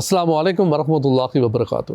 அஸ்லாம் அலைக்கும் வரமத்துல்லாஹி வபரகாத்து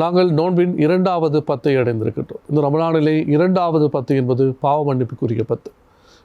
நாங்கள் நோன்பின் இரண்டாவது பத்தை அடைந்திருக்கின்றோம். இந்த ரமணானிலே இரண்டாவது பத்து என்பது பாவ மன்னிப்புக்குரிய பத்து.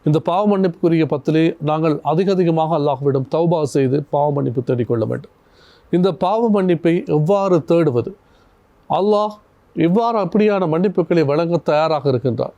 இந்த பாவ மன்னிப்புக்குரிய பத்திலே நாங்கள் அதிக அதிகமாக அல்லாஹ்விடம் தௌபா செய்து பாவ மன்னிப்பு தேடிக்கொள்ள வேண்டும். இந்த பாவ மன்னிப்பை எவ்வாறு தேடுவது? அல்லாஹ் எவ்வாறு அப்படியான மன்னிப்புகளை வழங்க தயாராக இருக்கின்றார்?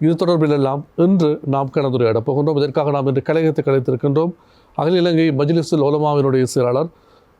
இது தொடர்பில் எல்லாம் இன்று நாம் கலந்துரையாடப் போகின்றோம். இதற்காக நாம் இன்று கலையத்தை கலைத்திருக்கின்றோம். அகில இலங்கை மஜ்லிஸுல் ஒலமாவினுடைய செயலாளர்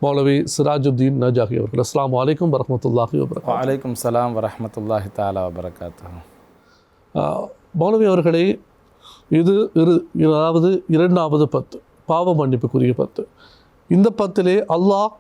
மௌலவி சிராஜுத்தீன் நஜாகி அவர்கள். அஸ்ஸலாமு அலைக்கும் வரஹ்மத்துல்லாஹி வபரகாத் வலைக்கும் சலாம் வரஹமத்துல்லாஹி தாலா வபரகாத்து மௌலவி அவர்களே இது இரு அதாவது இரண்டாவது பத்து பாவ மன்னிப்புக்குரிய பத்து. இந்த பத்திலே அல்லாஹ்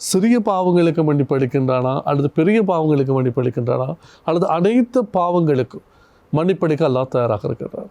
சிறிய பாவங்களுக்கு மன்னிப்பு அளிக்கின்றானா அல்லது பெரிய பாவங்களுக்கு மன்னிப்பு அளிக்கின்றானா அல்லது அனைத்து பாவங்களுக்கும் மன்னிப்பளிக்க அல்லாஹ் தயாராக இருக்கின்றான்.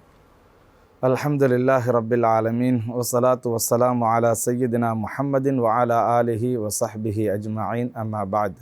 அல்ஹம்துலில்லாஹி ரபில் ஆலமீன். வசலாத்து வசலாம் அலா சையதினா முஹம்மதின் வாலா ஆலிஹி வசஹ்பிஹி அஜ்மாயின். அம்மாபாத்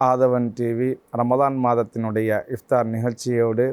ஆதவன் டிவி ரமதான் மாதத்தினுடைய இஃப்தார் நிகழ்ச்சியோடு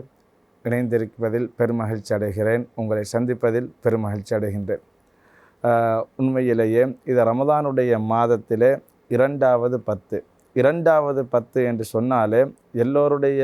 இணைந்திருப்பதில் பெருமகிழ்ச்சி அடைகிறேன். உங்களை சந்திப்பதில் பெருமகிழ்ச்சி அடைகின்றேன். உண்மையிலேயே இது ரமதானுடைய மாதத்திலே இரண்டாவது பத்து. இரண்டாவது பத்து என்று சொன்னாலே எல்லோருடைய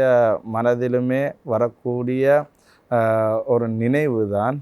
மனதிலுமே வரக்கூடிய ஒரு நினைவு தான்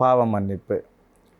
பாவ மன்னிப்பு.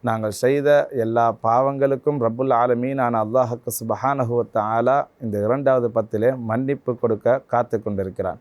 நாங்கள் செய்த எல்லா பாவங்களுக்கும் ரப்புல் நான் அல்லாஹுக்கு சுபஹானஹுவத்த ஆலா இந்த இரண்டாவது பத்திலே மன்னிப்பு கொடுக்க காத்து கொண்டிருக்கிறான்.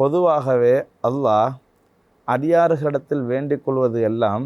பொதுவாகவே அல்லாஹ் அடியார்களிடத்தில் வேண்டிக் கொள்வது எல்லாம்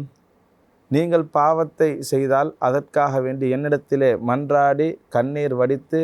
நீங்கள் பாவத்தை செய்தால் அதற்காக வேண்டி என்னிடத்திலே மன்றாடி கண்ணீர் வடித்து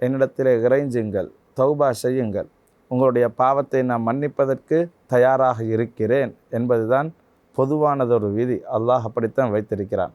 என்னிடத்திலே இறைஞ்சுங்கள் தௌபா செய்யுங்கள். உங்களுடைய பாவத்தை நான் மன்னிப்பதற்கு தயாராக இருக்கிறேன் என்பதுதான் பொதுவானதொரு விதி. அல்லாஹ் அப்படித்தான் வைத்திருக்கிறான்.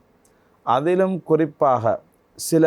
அதிலும் குறிப்பாக சில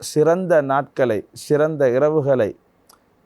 சிறந்த நாட்களை சிறந்த இரவுகளை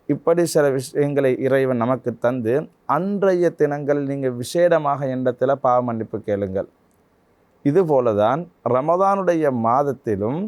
இப்படி சில விஷயங்களை இறைவன் நமக்கு தந்து அன்றைய தினங்கள் நீங்கள் விசேடமாக எண்ணத்தில் பாவ மன்னிப்பு கேளுங்கள். இதுபோல தான் ரமதானுடைய மாதத்திலும்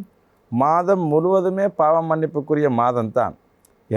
மாதம் முழுவதுமே பாவ மன்னிப்புக்குரிய மாதம்தான்.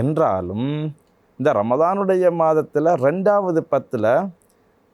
என்றாலும் இந்த ரமதானுடைய மாதத்தில் ரெண்டாவது பத்தில்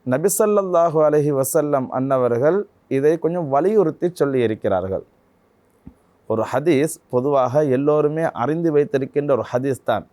நபிசல்லாஹு அலஹி வசல்லம் அன்னவர்கள் இதை கொஞ்சம் வலியுறுத்தி சொல்லி இருக்கிறார்கள். ஒரு ஹதீஸ் பொதுவாக எல்லோருமே அறிந்து வைத்திருக்கின்ற ஒரு ஹதீஸ் தான்.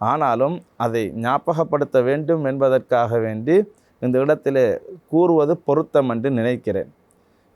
ஆனாலும் அதை ஞாபகப்படுத்த வேண்டும் என்பதற்காக வேண்டி இந்த இடத்திலே கூறுவது பொருத்தம் என்று நினைக்கிறேன்.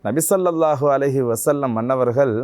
நபிசல்லாஹு அலஹி வசல்லம் மன்னவர்கள்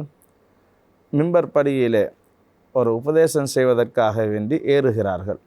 மிம்பர் படியிலே ஒரு உபதேசம் செய்வதற்காக வேண்டி ஏறுகிறார்கள்.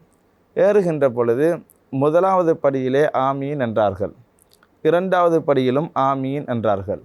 ஏறுகின்ற பொழுது முதலாவது படியிலே ஆமீன் என்றார்கள். இரண்டாவது படியிலும் ஆமீன் என்றார்கள்.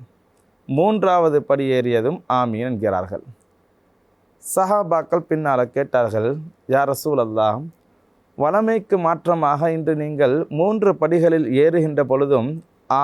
மூன்றாவது படி ஏறியதும் ஆமீன் என்கிறார்கள். சஹாபாக்கள் பின்னால் கேட்டார்கள் யார் ரசூல் அல்லாஹ் வளமைக்கு மாற்றமாக இன்று நீங்கள் மூன்று படிகளில் ஏறுகின்ற பொழுதும்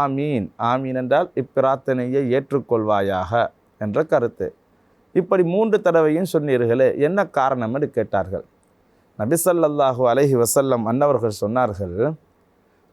ஆமீன் ஆமீன் என்றால் இப்பிரார்த்தனையை ஏற்றுக்கொள்வாயாக என்ற கருத்து. இப்படி மூன்று தடவையும் சொன்னீர்களே என்ன காரணம் என்று கேட்டார்கள். நபிசல்லாஹூ அலஹி வசல்லம் அன்னவர்கள் சொன்னார்கள்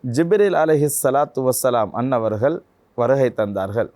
ஜிப்ரில் அலஹி சலாத்து வசலாம் அன்னவர்கள் வருகை தந்தார்கள்.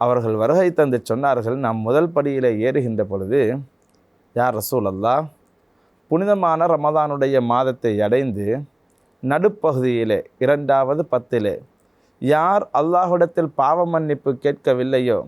அவர்கள் வருகை தந்து சொன்னார்கள் நாம் முதல் படியிலே ஏறுகின்ற பொழுது யார் ரசூல் அல்லா புனிதமான ரமதானுடைய மாதத்தை அடைந்து நடுப்பகுதியிலே இரண்டாவது பத்திலே யார் அல்லாஹுடத்தில் பாவ மன்னிப்பு கேட்கவில்லையோ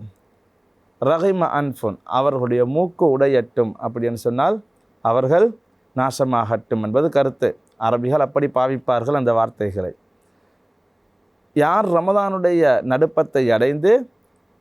ரஹிம அன்ஃபுன் அவர்களுடைய மூக்கு உடையட்டும் அப்படின்னு சொன்னால் அவர்கள் நாசமாகட்டும் என்பது கருத்து. அரபிகள் அப்படி பாவிப்பார்கள் அந்த வார்த்தைகளை. யார் ரமதானுடைய நடுப்பத்தை அடைந்து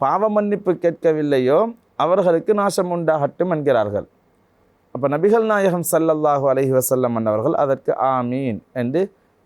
பாவ மன்னிப்பு கேட்கவில்லையோ அவர்களுக்கு நாசம் உண்டாகட்டும் என்கிறார்கள். அப்போ நபிகள் நாயகம் சல்லல்லாஹு அலஹி வசல்லம் அவர்கள் அதற்கு ஆமீன் என்று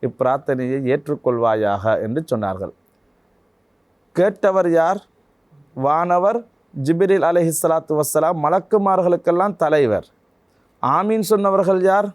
இப்பிரார்த்தனையை ஏற்றுக்கொள்வாயாக என்று சொன்னார்கள். கேட்டவர் யார்? வானவர் ஜிபிரில் அலஹி சலாத்து வஸ்ஸலாம் மலக்குமார்களுக்கெல்லாம் தலைவர். ஆமீன் சொன்னவர்கள் யார்?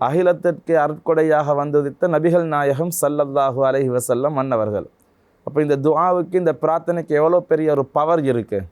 அகிலத்திற்கு அருட்கொடையாக வந்துதித்த நபிகள் நாயகம் சல்லல்லாஹு அலஹி வசல்லம் மன்னவர்கள். அப்போ இந்த துவாவுக்கு இந்த பிரார்த்தனைக்கு எவ்வளோ பெரிய ஒரு பவர் இருக்குது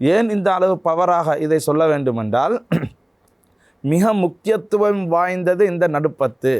ஏன் இந்த அளவு பவராக இதை சொல்ல வேண்டுமென்றால் மிக முக்கியத்துவம் வாய்ந்தது இந்த நடுப்பத்து.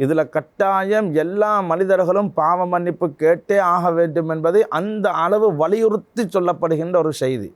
இதில் கட்டாயம் எல்லா மனிதர்களும் பாவ மன்னிப்பு கேட்டே ஆக வேண்டும் என்பதை அந்த அளவு வலியுறுத்தி சொல்லப்படுகின்ற ஒரு செய்தி.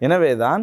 எனவேதான்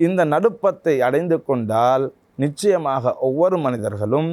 இந்த நடுப்பத்தை அடைந்து கொண்டால் நிச்சயமாக ஒவ்வொரு மனிதர்களும்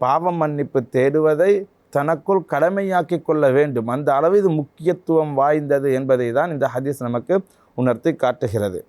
பாவ மன்னிப்பு தேடுவதை தனக்குள் கடமையாக்கி கொள்ள வேண்டும். அந்த அளவு இது முக்கியத்துவம் வாய்ந்தது என்பதை தான் இந்த ஹதீஸ் நமக்கு உணர்த்தி காட்டுகிறது.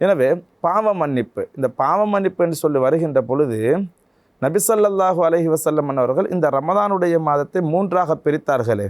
எனவே பாவ மன்னிப்பு இந்த பாவ மன்னிப்பு என்று சொல்லி வருகின்ற பொழுது நபிசல்லாஹு அலஹி வஸல்லம் அவர்கள் இந்த ரமதானுடைய மாதத்தை மூன்றாக பிரித்தார்களே.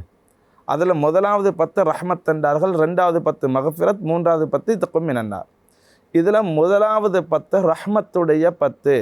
அதில் முதலாவது பத்து ரஹ்மத் என்றார்கள் ரெண்டாவது பத்து மகஃபிரத் மூன்றாவது பத்து தக்கும் என்னார் இதில் முதலாவது பத்து ரஹ்மத்துடைய பத்து.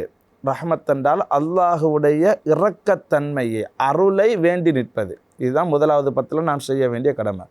ரஹ்மத் என்றால் அல்லாஹுடைய இரக்கத்தன்மையை அருளை வேண்டி நிற்பது. இதுதான் முதலாவது பத்தில் நாம் செய்ய வேண்டிய கடமை.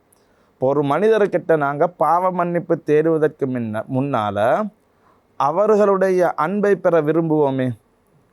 இப்போ ஒரு மனிதர்கிட்ட நாங்கள் பாவ மன்னிப்பு தேடுவதற்கு முன்ன முன்னால் அவர்களுடைய அன்பை பெற விரும்புவோமே.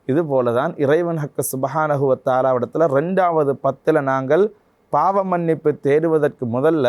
இது போல தான் இறைவன் ஹக்க சுபஹானகுவத்தாலாவிடத்தில் ரெண்டாவது பத்தில் நாங்கள் பாவ மன்னிப்பு தேடுவதற்கு முதல்ல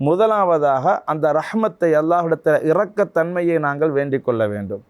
முதலாவதாக அந்த ரஹ்மத்தை அல்லாஹிடத்தில் இரக்கத்தன்மையை நாங்கள் வேண்டிக் கொள்ள வேண்டும்.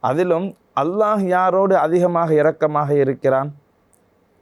அதிலும் அல்லாஹ் யாரோடு அதிகமாக இரக்கமாக இருக்கிறான்?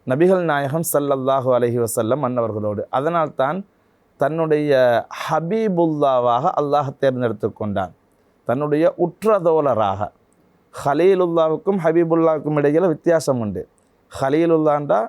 நபிகள் நாயகம் சல்லல்லாஹு அலஹி வசல்லம் அன்னவர்களோடு. அதனால்தான் தன்னுடைய ஹபீபுல்லாவாக அல்லாஹ் தேர்ந்தெடுத்து கொண்டான். தன்னுடைய உற்றதோழராக ஹலீலுல்லாவுக்கும் ஹபீபுல்லாவுக்கும் இடையில் வித்தியாசம் உண்டு. ஹலீலுல்லாண்டா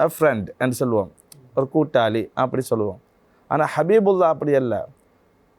அ ஃப்ரெண்ட் என்று சொல்லுவோம். ஒரு கூட்டாளி அப்படி சொல்லுவோம். ஆனால் ஹபீபுல்லா அப்படி அல்ல.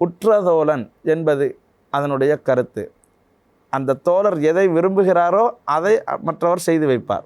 உற்றதோழன் என்பது அதனுடைய கருத்து. அந்த தோழர் எதை விரும்புகிறாரோ அதை மற்றவர் செய்து வைப்பார்.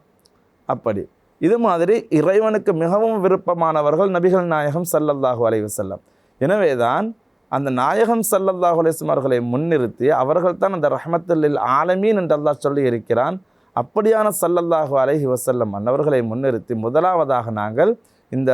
அப்படி. இது மாதிரி இறைவனுக்கு மிகவும் விருப்பமானவர்கள் நபிகள் நாயகம் ஸல்லல்லாஹு செல்லம் எனவே தான் அந்த நாயகம் சல்லல்லாஹு அலைஹி அவர்களை முன்னிறுத்தி அவர்கள் தான் அந்த ரஹமத்துல்லில் ஆலமீன் என்று அல்லாஹ் சொல்லி இருக்கிறான். அப்படியான சல்லல்லாஹு அலைஹி வசல்லம் அன்னவர்களை முன்னிறுத்தி முதலாவதாக நாங்கள் இந்த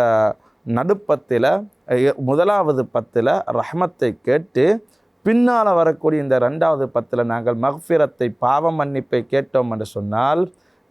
நடுப்பத்தில் முதலாவது பத்தில் ரஹமத்தை கேட்டு பின்னால் வரக்கூடிய இந்த ரெண்டாவது பத்தில் நாங்கள் மக்ஃபிரத்தை பாவ மன்னிப்பை கேட்டோம் என்று சொன்னால்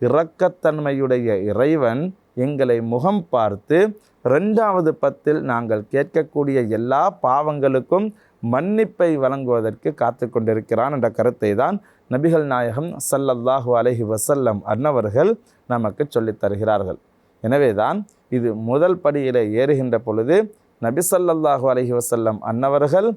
இரக்கத்தன்மையுடைய இறைவன் எங்களை முகம் பார்த்து ரெண்டாவது பத்தில் நாங்கள் கேட்கக்கூடிய எல்லா பாவங்களுக்கும் மன்னிப்பை வழங்குவதற்கு காத்து கொண்டிருக்கிறான் என்ற கருத்தை தான் நபிகள் நாயகம் சல்லல்லாஹு அலைஹி வசல்லம் அன்னவர்கள் நமக்கு சொல்லித் தருகிறார்கள். எனவேதான் இது முதல் படியிலே ஏறுகின்ற பொழுது நபிசல்லாஹு அலஹி வசல்லம் அன்னவர்கள்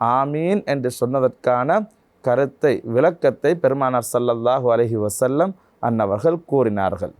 ஆமீன் என்று சொன்னதற்கான கருத்தை விளக்கத்தை பெருமானார் சல்லல்லாஹு அலஹி வசல்லம் அன்னவர்கள் கூறினார்கள்.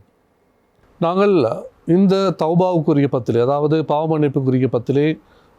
நாங்கள் இந்த தௌபாவுக்குரிய பத்திலே அதாவது பாவமன்னிப்புக்குரிய பத்திலே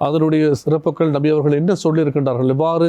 அதனுடைய சிறப்புகள் நபி அவர்கள் என்ன சொல்லியிருக்கின்றார்கள் எவ்வாறு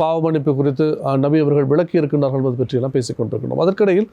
பாவமன்னிப்பு குறித்து நபி அவர்கள் விளக்கி இருக்கின்றார்கள் என்பது பற்றியெல்லாம் பேசிக்கொண்டிருக்கின்றோம் அதற்கிடையில்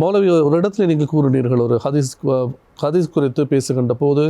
மௌலவி ஒரு இடத்துல நீங்கள் கூறினீர்கள் ஒரு ஹதீஸ் ஹதீஸ் குறித்து பேசுகின்ற போது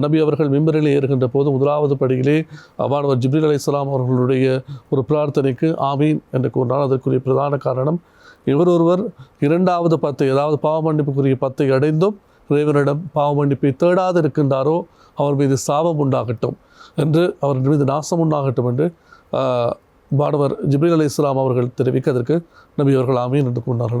நபி அவர்கள் மிம்பரில் ஏறுகின்ற போது முதலாவது படியிலே அவ்வானவர் ஜிப்ரீல் இஸ்லாம் அவர்களுடைய ஒரு பிரார்த்தனைக்கு ஆமீன் என்று கூறினார். அதற்குரிய பிரதான காரணம் இவர் ஒருவர் இரண்டாவது பத்தை அதாவது பாவ மன்னிப்புக்குரிய பத்தை அடைந்தும் இறைவனிடம் பாவ மன்னிப்பை தேடாது இருக்கின்றாரோ அவர் மீது சாபம் உண்டாகட்டும் என்று அவர் மீது நாசம் உண்டாகட்டும் என்று ஆஹ், பாடவர் ஜிப்ரீல் அலி இஸ்லாம் அவர்கள் தெரிவிக்க அதற்கு நபி அவர்கள் ஆமீன் என்று கூறினார்கள்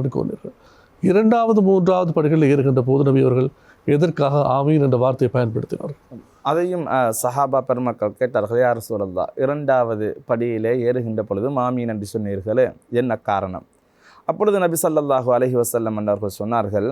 என்று கூறினார்கள். இரண்டாவது மூன்றாவது படிகளில் ஏறுகின்ற போது நபி அவர்கள் எதற்காக ஆமீன் என்ற வார்த்தையை பயன்படுத்தினார்? அதையும் சஹாபா பெருமக்கள் கேட்டார்கள் யார் சூழல்லா இரண்டாவது படியிலே ஏறுகின்ற பொழுது மாமீன் என்று சொன்னீர்களே என்ன காரணம்? அப்பொழுது நபி ஸல்லல்லாஹு அலஹி வசல்லம் என்றவர்கள் சொன்னார்கள்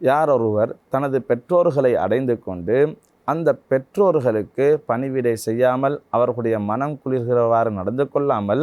யார் ஒருவர் தனது பெற்றோர்களை அடைந்து கொண்டு அந்த பெற்றோர்களுக்கு பணிவிடை செய்யாமல் அவர்களுடைய மனம் குளிர்கிறவாறு நடந்து கொள்ளாமல்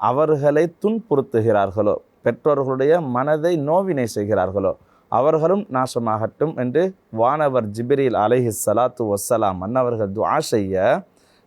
அவர்களை துன்புறுத்துகிறார்களோ? பெற்றோர்களுடைய மனதை நோவினை செய்கிறார்களோ அவர்களும் நாசமாகட்டும் என்று வானவர் ஜிபிரில் அலஹி சலாத்து வசலாம் மன்னவர்கள் துவா செய்ய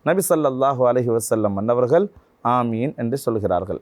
நபி சல்லாஹூ அலஹி வசல்லம் மன்னவர்கள் ஆமீன் என்று சொல்கிறார்கள்.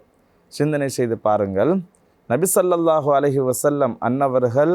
சிந்தனை செய்து பாருங்கள். நபி சல்லல்லாஹூ அலஹி வசல்லம் அன்னவர்கள்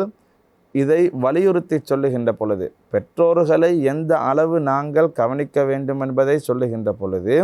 இதை வலியுறுத்தி சொல்லுகின்ற பொழுது பெற்றோர்களை எந்த அளவு நாங்கள் கவனிக்க வேண்டும் என்பதை சொல்லுகின்ற பொழுது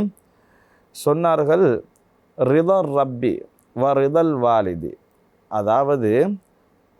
சொன்னார்கள் ரிதர் ரப்பி வ ரிதல் வாலிதி. அதாவது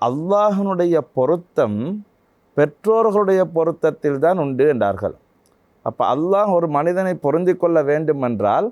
அல்லாஹனுடைய பொருத்தம் பெற்றோர்களுடைய பொருத்தத்தில் தான் உண்டு என்றார்கள். அப்போ அல்லாஹ் ஒரு மனிதனை பொருந்தி கொள்ள வேண்டுமென்றால்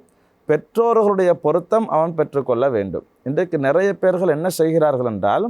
பெற்றோர்களுடைய பொருத்தம் அவன் பெற்றுக்கொள்ள வேண்டும். இன்றைக்கு நிறைய பேர்கள் என்ன செய்கிறார்கள் என்றால்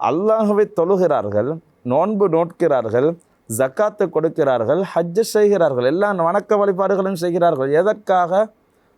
அல்லாஹுவை தொழுகிறார்கள் நோன்பு நோட்கிறார்கள் ஜக்காத்து கொடுக்கிறார்கள் ஹஜ்ஜு செய்கிறார்கள் எல்லா வணக்க வழிபாடுகளும் செய்கிறார்கள். எதற்காக?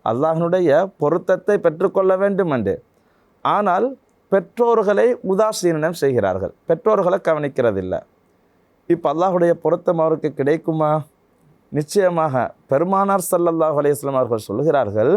அல்லாஹனுடைய பொருத்தத்தை பெற்றுக்கொள்ள வேண்டும் என்று. ஆனால் பெற்றோர்களை உதாசீனம் செய்கிறார்கள். பெற்றோர்களை கவனிக்கிறதில்லை. இப்போ அல்லாஹுடைய பொருத்தம் அவருக்கு கிடைக்குமா? நிச்சயமாக பெருமானார் சல்லல்லாஹ் அலையம் அவர்கள் சொல்கிறார்கள்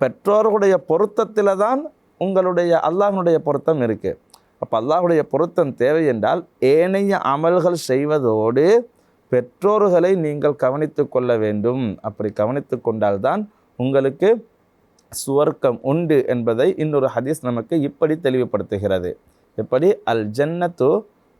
பெற்றோர்களுடைய பொருத்தத்தில் தான் உங்களுடைய அல்லாஹனுடைய பொருத்தம் இருக்குது அப்போ அல்லாஹுடைய பொருத்தம் தேவை என்றால் ஏனைய அமல்கள் செய்வதோடு பெற்றோர்களை நீங்கள் கவனித்து கொள்ள வேண்டும். அப்படி கவனித்து கொண்டால்தான் உங்களுக்கு சுவர்க்கம் உண்டு என்பதை இன்னொரு ஹதீஸ் நமக்கு இப்படி தெளிவுபடுத்துகிறது. எப்படி? அல் ஜன்னத்து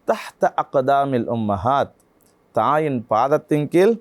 தஹ்த அக்தாமில் உம்மஹாத். தாயின் பாதத்தின் கீழ்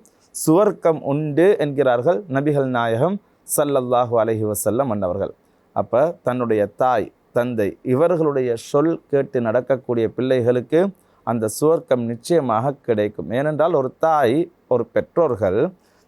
சுவர்க்கம் உண்டு என்கிறார்கள் நபிகள் நாயகம் சல்லல்லாஹு அலஹி வசல்லம் அன்னவர்கள். அப்போ தன்னுடைய தாய் தந்தை இவர்களுடைய சொல் கேட்டு நடக்கக்கூடிய பிள்ளைகளுக்கு அந்த சுவர்க்கம் நிச்சயமாக கிடைக்கும். ஏனென்றால் ஒரு தாய் ஒரு பெற்றோர்கள்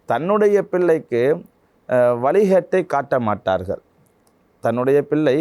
தன்னுடைய பிள்ளைக்கு வழிகேட்டை காட்ட மாட்டார்கள். தன்னுடைய பிள்ளை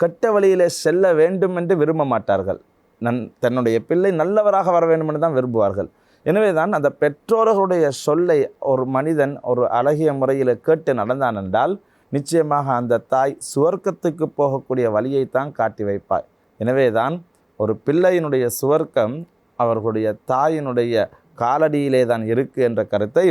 கெட்ட வழியிலே செல்ல வேண்டும் என்று விரும்ப மாட்டார்கள். நன் தன்னுடைய பிள்ளை நல்லவராக வர வேண்டும் என்று தான் விரும்புவார்கள். எனவே தான் அந்த பெற்றோர்களுடைய சொல்லை ஒரு மனிதன் ஒரு அழகிய முறையில் கேட்டு நடந்தான் என்றால் நிச்சயமாக அந்த தாய் சுவர்க்கத்துக்கு போகக்கூடிய வழியைத்தான் காட்டி வைப்பாய். எனவே தான் ஒரு பிள்ளையினுடைய சுவர்க்கம் அவர்களுடைய தாயினுடைய காலடியிலே தான் இருக்குது என்ற கருத்தை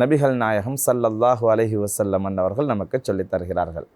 நபிகள் நாயகம் சல்லல்லாஹு அலைஹி வஸல்லம் அவர்கள் நமக்கு சொல்லித் தருகிறார்கள்.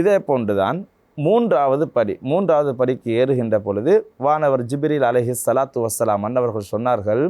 இதே போன்றுதான் மூன்றாவது படி மூன்றாவது படிக்கு ஏறுகின்ற பொழுது வானவர் ஜிபிரில் அலஹி சலாத்து வசலாம் அன்னவர்கள் சொன்னார்கள்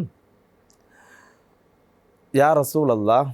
யார் ரசூல் அல்லாஹ்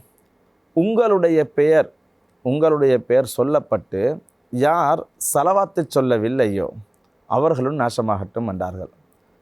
உங்களுடைய பெயர் உங்களுடைய பெயர் சொல்லப்பட்டு யார் சலவாத்து சொல்லவில்லையோ அவர்களும் நாசமாகட்டும் என்றார்கள்.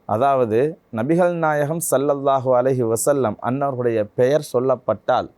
அதாவது நபிகள் நாயகம் சல்லல்லாஹு அலஹி வசல்லம் அன்னவர்களுடைய பெயர் சொல்லப்பட்டால்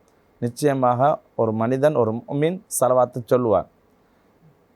நிச்சயமாக ஒரு மனிதன் ஒரு மீன் செலவாத்து சொல்லுவார்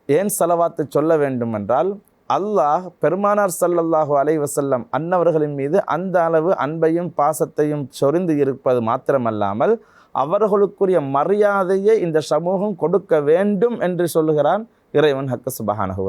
ஏன் செலவாத்து சொல்ல வேண்டுமென்றால் அல்லாஹ் பெருமானார் சல்லல்லாஹு அலை வசல்லம் அன்னவர்களின் மீது அந்த அளவு அன்பையும் பாசத்தையும் சொரிந்து இருப்பது மாத்திரமல்லாமல் அவர்களுக்குரிய மரியாதையை இந்த சமூகம் கொடுக்க வேண்டும் என்று சொல்லுகிறான் இறைவன் ஹக்க சுபஹானஹு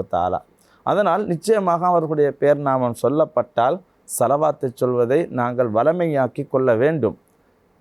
அதனால் நிச்சயமாக அவர்களுடைய பேர் நாமம் சொல்லப்பட்டால் சலவாத்து சொல்வதை நாங்கள் வளமையாக்கி கொள்ள வேண்டும்.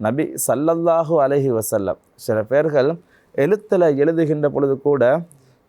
நபி சல்லல்லாஹு அலஹி வசல்லம் சில பேர்கள் எழுத்தில் எழுதுகின்ற பொழுது கூட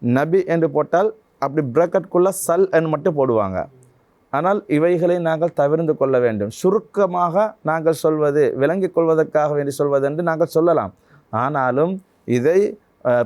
நபி என்று போட்டால் அப்படி பிரக்கெட்குள்ளே சல் என்று மட்டும் போடுவாங்க. ஆனால் இவைகளை நாங்கள் தவிர்ந்து கொள்ள வேண்டும். சுருக்கமாக நாங்கள் சொல்வது விளங்கிக் கொள்வதற்காக வேண்டி சொல்வது என்று நாங்கள் சொல்லலாம். ஆனாலும் இதை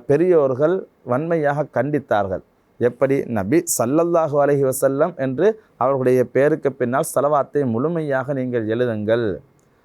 பெரியோர்கள் வன்மையாக கண்டித்தார்கள். எப்படி? நபி சல்லல்லாஹு அலஹி வசல்லம் என்று அவர்களுடைய பெயருக்கு பின்னால் சலவாத்தை முழுமையாக நீங்கள் எழுதுங்கள்.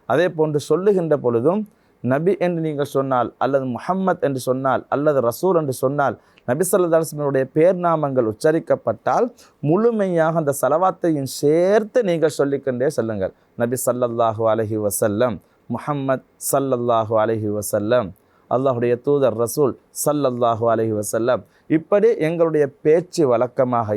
அதே போன்று சொல்லுகின்ற பொழுதும் நபி என்று நீங்கள் சொன்னால் அல்லது முஹம்மத் என்று சொன்னால் அல்லது ரசூல் என்று சொன்னால் நபி சல்லாஸ்மனுடைய பேர் நாமங்கள் உச்சரிக்கப்பட்டால் முழுமையாக அந்த சலவாத்தையும் சேர்த்து நீங்கள் சொல்லிக்கொண்டே செல்லுங்கள். நபி சல்லல்லாஹு அலஹி வசல்லம் முஹம்மத் சல்லல்லாஹு அலஹி வசல்லம் அல்லாஹுடைய தூதர் ரசூல் சல்லல்லாஹு அலஹி வசல்லம் இப்படி எங்களுடைய பேச்சு வழக்கமாக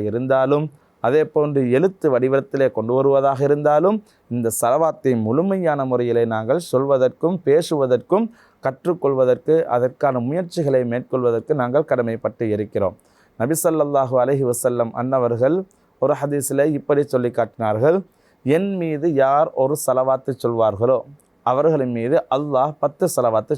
இருந்தாலும் அதே போன்று எழுத்து வடிவத்திலே கொண்டு வருவதாக இருந்தாலும் இந்த சலவாத்தை முழுமையான முறையிலே நாங்கள் சொல்வதற்கும் பேசுவதற்கும் கற்றுக்கொள்வதற்கு அதற்கான முயற்சிகளை மேற்கொள்வதற்கு நாங்கள் கடமைப்பட்டு இருக்கிறோம். நபிசல்லாஹு அலஹி வசல்லம் அன்னவர்கள் ஒரு ஹதீஸில் இப்படி சொல்லி காட்டினார்கள் என் மீது யார் ஒரு சலவாத்து சொல்வார்களோ அவர்களின் மீது அல்லாஹ் பத்து சலவாத்து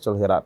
சொல்கிறார்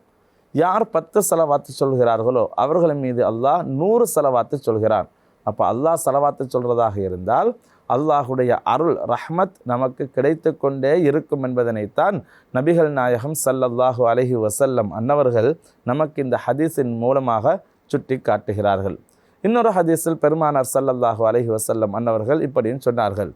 யார் பத்து செலவாத்து சொல்கிறார்களோ அவர்கள் மீது அல்லாஹ் நூறு செலவாத்து சொல்கிறார் அப்போ அல்லாஹ் செலவாத்து சொல்கிறதாக இருந்தால் அல்லாஹுடைய அருள் ரஹ்மத் நமக்கு கிடைத்து கொண்டே இருக்கும் என்பதனைத்தான் நபிகள் நாயகம் சல்லல்லாஹு அலஹி வசல்லம் அன்னவர்கள் நமக்கு இந்த ஹதீஸின் மூலமாக சுட்டி காட்டுகிறார்கள் இன்னொரு ஹதீஸில் பெருமானார் சல்லல்லாஹு அலஹி வசல்லம் அன்னவர்கள் இப்படின்னு சொன்னார்கள்.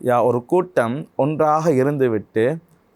யா ஒரு கூட்டம் ஒன்றாக இருந்துவிட்டு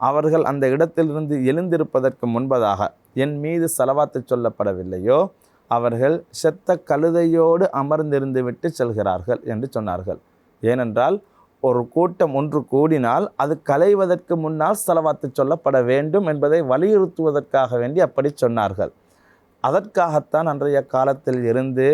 அவர்கள் அந்த இடத்திலிருந்து எழுந்திருப்பதற்கு முன்பதாக என் மீது செலவாத்து சொல்லப்படவில்லையோ? அவர்கள் செத்த கழுதையோடு அமர்ந்திருந்து விட்டு செல்கிறார்கள் என்று சொன்னார்கள். ஏனென்றால் ஒரு கூட்டம் ஒன்று கூடினால் அது கலைவதற்கு முன்னால் செலவாத்து சொல்லப்பட வேண்டும் என்பதை வலியுறுத்துவதற்காக வேண்டி அப்படி சொன்னார்கள். அதற்காகத்தான் அன்றைய காலத்தில் இருந்து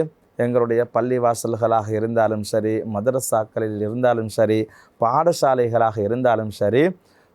எங்களுடைய பள்ளி வாசல்களாக இருந்தாலும் சரி மதரசாக்களில் இருந்தாலும் சரி பாடசாலைகளாக இருந்தாலும் சரி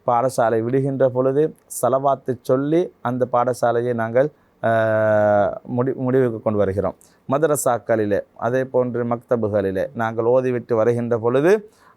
பாடசாலை விடுகின்ற பொழுது செலவாத்து சொல்லி அந்த பாடசாலையை நாங்கள் முடி முடிவுக்கு கொண்டு வருகிறோம். மதரசாக்களிலே அதே போன்று மக்தபுகளிலே நாங்கள் ஓதிவிட்டு வருகின்ற பொழுது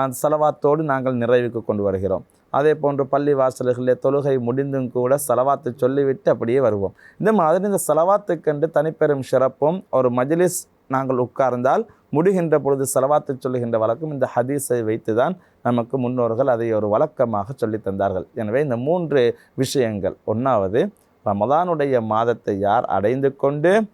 அந்த செலவாத்தோடு நாங்கள் நிறைவுக்கு கொண்டு வருகிறோம். அதே போன்று பள்ளி வாசல்களிலே தொழுகை முடிந்தும் கூட செலவாத்து சொல்லிவிட்டு அப்படியே வருவோம். இந்த மாதிரி இந்த செலவாத்துக்கென்று தனிப்பெரும் சிறப்பும் ஒரு மஜ்லிஸ் நாங்கள் உட்கார்ந்தால் முடிகின்ற பொழுது செலவாத்து சொல்லுகின்ற வழக்கம் இந்த ஹதீஸை வைத்துதான் நமக்கு முன்னோர்கள் அதை ஒரு வழக்கமாக சொல்லித் தந்தார்கள். எனவே இந்த மூன்று விஷயங்கள். ஒன்றாவது ரமதானுடைய மாதத்தை யார் அடைந்து கொண்டு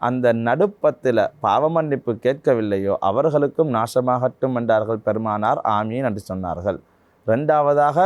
அந்த நடுப்பத்தில் பாவமன்னிப்பு கேட்கவில்லையோ அவர்களுக்கும் நாசமாகட்டும் என்றார்கள் பெருமானார் ஆமீன் என்று சொன்னார்கள். ரெண்டாவதாக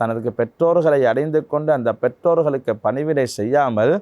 தனது பெற்றோர்களை அடைந்து கொண்டு அந்த பெற்றோர்களுக்கு பணிவிடை செய்யாமல்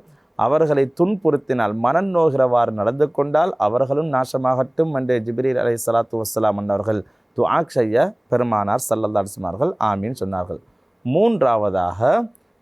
அவர்களை துன்புறுத்தினால் மனம் நோகிறவாறு நடந்து கொண்டால் அவர்களும் நாசமாகட்டும் என்று ஜிப்ரீர் அலை சலாத்து வசலாம் அன்னவர்கள் துஆ செய்ய பெருமானார் சல்லல்லா சொன்னார்கள் ஆமீன் சொன்னார்கள். மூன்றாவதாக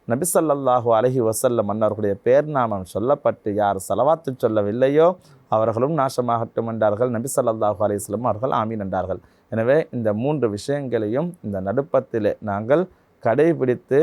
நபி அலஹி அலைஹி வஸல்லம் அன்னவர்களுடைய பேர் நாமம் சொல்லப்பட்டு யார் செலவாத்து சொல்லவில்லையோ அவர்களும் நாசமாகட்டும் என்றார்கள். நபி ஸல்லல்லாஹு அலிஸ்லம் அவர்கள் ஆமீன் என்றார்கள். எனவே இந்த மூன்று விஷயங்களையும் இந்த நடுப்பத்திலே நாங்கள் கடைபிடித்து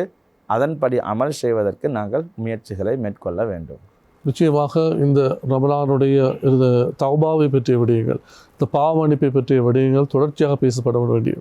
அதன்படி அமல் செய்வதற்கு நாங்கள் முயற்சிகளை மேற்கொள்ள வேண்டும். நிச்சயமாக இந்த ரமலானுடைய இந்த தௌபாவை பற்றிய விடயங்கள் இந்த பாவ பற்றிய விடயங்கள் தொடர்ச்சியாக பேசப்பட வேண்டிய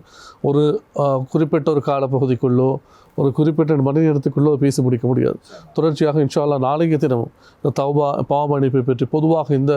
ஒரு குறிப்பிட்ட ஒரு காலப்பகுதிக்குள்ளோ ஒரு குறிப்பிட்ட மணி நேரத்துக்குள்ளோ பேசி முடிக்க முடியாது. தொடர்ச்சியாக இன்ஷால்லா நாளைக்கு தினமும் இந்த தௌபா பாவமணிப்பை பற்றி பொதுவாக இந்த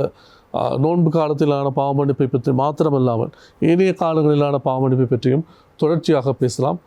நோன்பு காலத்திலான பாவமணிப்பை பற்றி மாத்திரமல்லாமல் ஏனைய காலங்களிலான பாவமணிப்பை பற்றியும் தொடர்ச்சியாக பேசலாம்.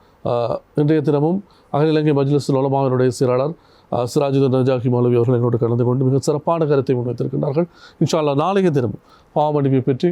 இன்றைய தினமும் அகில இலங்கை மஜ்லிஸ் உலமாவினுடைய செயலாளர் ஆஹ், சிராஜுதன் நஜாகி மௌலவி அவர்கள் என்னோடு கலந்து கொண்டு மிக சிறப்பான கருத்தை முன்வைத்திருக்கின்றார்கள். இன்ஷா நாளைய தினமும் பாவமடிப்பை பற்றி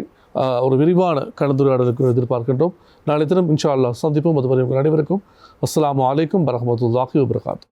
ஒரு விரிவான கலந்துரையாடலுக்கு எதிர்பார்க்கின்றோம். நாளை தினம் இன்ஷா அல்லாஹ் சந்திப்போம். அதுவரை உங்கள் அனைவருக்கும் அஸ்லாம் அலைக்கும் வரமத்துல்லாஹி வபர்காத்து